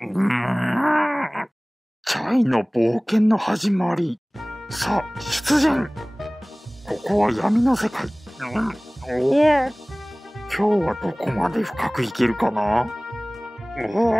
うーん。チャイの冒険の始まり。さあ、出陣ここは闇の世界。うん、おお。今日はどこまで深く行けるかな？おお。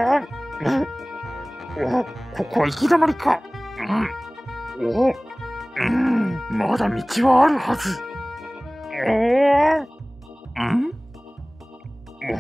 おお、ここは行き止まりか。うん。おお。うん、まだ道はあるはず。おお。ん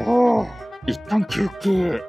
おお。一旦休憩。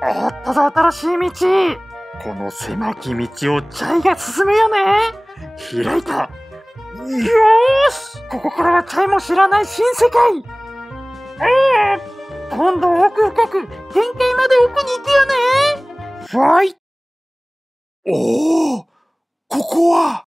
あったぞ、新しい道。この狭き道をチャイが進むよね。開いたよーし。ここからはチャイも知らない新世界。ええー、今度奥深く、限界まで奥に行くよね。ファイおおここは、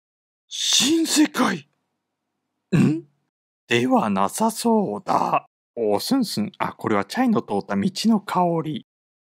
新世界。ん？ではなさそうだ。おすんすん。あ、これはチャイの通った道の香り。